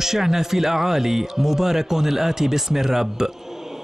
أوشعنا في الأعالي مبارك الآتي باسم الرب.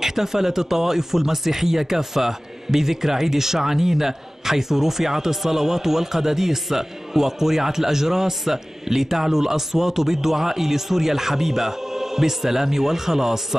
احتفلت الطوائف المسيحية كافة بذكرى عيد الشعانين حيث رفعت الصلوات والقداديس وقرعت الأجراس لتعلو الأصوات بالدعاء لسوريا الحبيبة بالسلام والخلاص.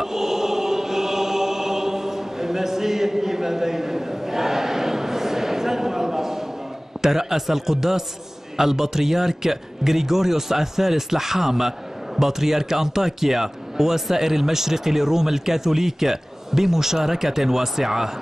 ترأس القداس البطريرك غريغوريوس الثالث لحام بطريرك أنطاكيا وسائر المشرق للروم الكاثوليك بمشاركة واسعة.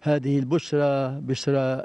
هذه البشرى بشرى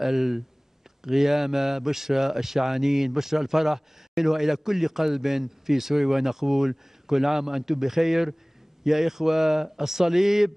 القيامة بشرى الشعانين بشرى الفرح إلى كل قلب في سوريا ونقول كل عام وأنتم بخير. يا إخوة الصليب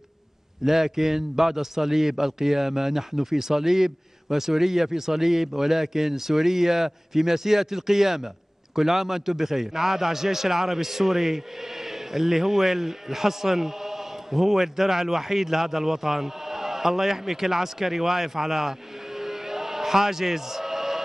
لكن بعد الصليب القيامة نحن في صليب وسوريا في صليب ولكن سوريا في مسيرة القيامة. كل عام وأنتم بخير. عاد على الجيش العربي السوري اللي هو الحصن وهو الدرع الوحيد لهذا الوطن. الله يحمي كل عسكري واقف على حاجز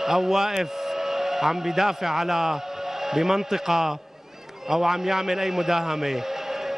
أو واقف عم بيدافع على بمنطقة أو عم يعمل أي مداهمة.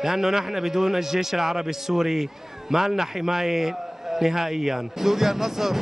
لأنه نحن بدون الجيش العربي السوري ما لنا حماية نهائيا. سوريا النصر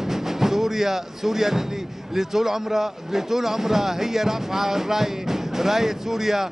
سوريا سوريا اللي اللي طول عمرها اللي طول عمرها هي رافعة الرايه رايه سوريا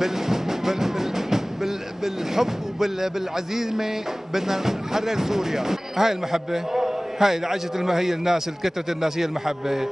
بال بال بال بالحب وبالعزيمه بدنا نحرر سوريا. هاي المحبة هاي لعجة هي الناس كثرة الناس هي المحبة.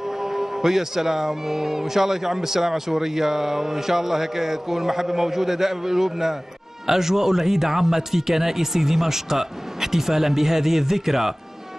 وهي السلام وإن شاء الله يعم السلام على سوريا وإن شاء الله هيك تكون المحبة موجودة دائما بقلوبنا أجواء العيد عمت في كنائس دمشق احتفالا بهذه الذكرى.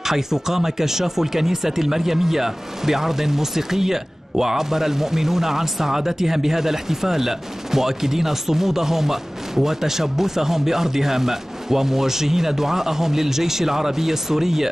حيث قام كشاف الكنيسة المريمية بعرض موسيقي وعبر المؤمنون عن سعادتهم بهذا الاحتفال مؤكدين صمودهم وتشبثهم بأرضهم وموجهين دعاءهم للجيش العربي السوري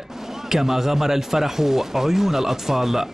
كما غمر الفرح عيون الأطفال.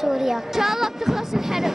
سوريا. إن شاء الله بتخلص الحرب.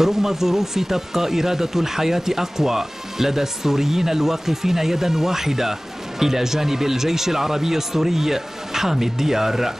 رغم الظروف تبقى إرادة الحياة أقوى لدى السوريين الواقفين يدا واحدة إلى جانب الجيش العربي السوري حامي الديار